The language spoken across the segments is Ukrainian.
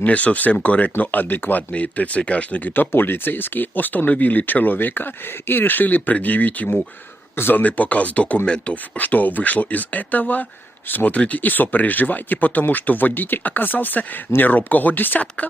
Не совсем корректно адекватные ТЦКшники та полицейские остановили человека и решили предъявить ему за непоказ документов. Что вышло из этого? Смотрите и сопереживайте, потому что водитель оказался не робкого десятка.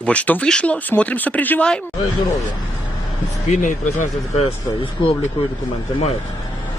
Вот что вышло, смотрим, сопереживаем. Моє здоров'я. Спільне відпрацювання ТКСТ. Військово-облікові документи мають.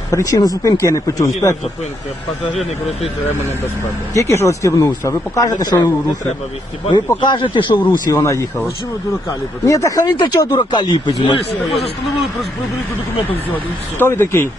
Причину зупинки я не почув, Причина інспектор. зупинки. Пасажир не користується ременем безпеки. Тільки що відстібнувся. Ви покажете, Не що треба, ви в не Русі? треба відстібати. Ви покажете, що в Русі вона їхала? Чому ви дурака ліпите? Ні, так він до чого дурака ліпить? блядь? Ви може встановили перевірку документів взяти і все. Хто ви такий?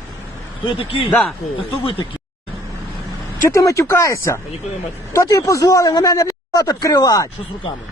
Хто я такий? Да. Та хто ви такі? Чого ти матюкаєшся? Ніколи не. Хто тобі дозволив на мене блядь, рот відкривати? Що з руками?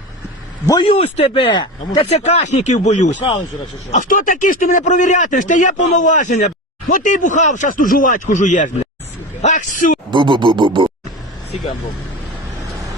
Боюсь тебе! А може, ТЦКшників боюсь. Шукали вчора чи що? А хто такий, що ти мене провіряти? Ж ти є повноваження, блядь. Ну ти бухав, зараз ту жувачку жуєш, блядь. Ах, су... Бу-бу-бу-бу-бу.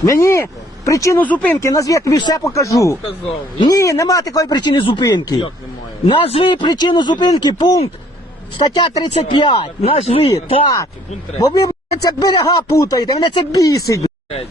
Мені причину зупинки, назви, я тобі все покажу. Сказав. Ні, нема такої причини зупинки. Як немає? Назви причину зупинки, пункт. Стаття 35. Назви, так. Бо ви блядь, це берега путаєте, мене це бісить. блядь. Третій.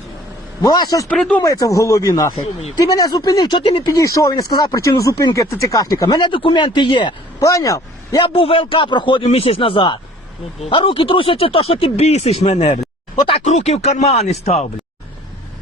Вас щось придумається в голові нахер. Мені? Ти мене зупинив, чого ти не підійшов і не сказав причину зупинки ТЦКшника? У мене документи є. Поняв? Я був ВЛК проходив місяць назад. Ну, добре. А руки трусяться то, що ти бісиш мене, блядь. Отак руки в кармани став, блядь.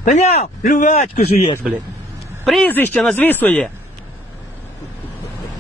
Поняв? Лювячку жуєш, блядь. Прізвище назви своє.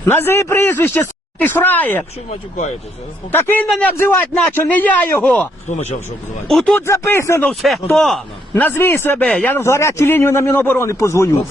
Назви прізвище, с**, ти ж фраєр. Що ви матюкаєтеся? Заспокойтесь. Так він мене обзивати наче, не я його. Хто почав що обзивати? Отут записано все, хто. Назві себе, я в гарячу лінію на Міноборони позвоню.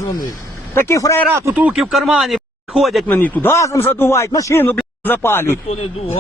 Такі фраєра тут руки в кармані б**, ходять мені тут, газом задувають, машину блядь, запалюють. Хто не дув.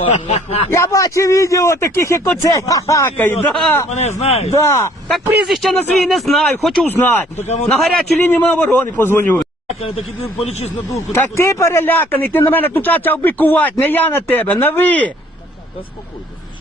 Я бачу відео таких, як оцей, хахакають, да. Мене знаєш? Да. Так прізвище назви не знаю, хочу знати. Ну, так, а вот- На гарячу лінію Міноборони позвоню. Так іди полічись на дурку. Так ти переляканий, ти на мене тут почав бикувати, не я на тебе, на ви.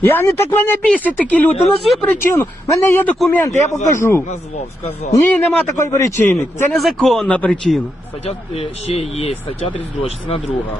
Я не так мене бісять такі люди. Я Назви причину. У мене є документи, я покажу. Назвав, сказав. Ні, нема такої причини. Це незаконна причина. Стаття е, ще є, стаття 32, частина друга.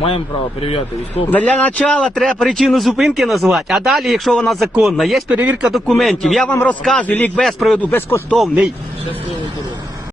Маємо право перевіряти військову. Для начала треба причину зупинки назвати, а далі, якщо вона законна, є перевірка документів. Я вам розказую, лікбез проведу безкоштовний. Щасливої дороги.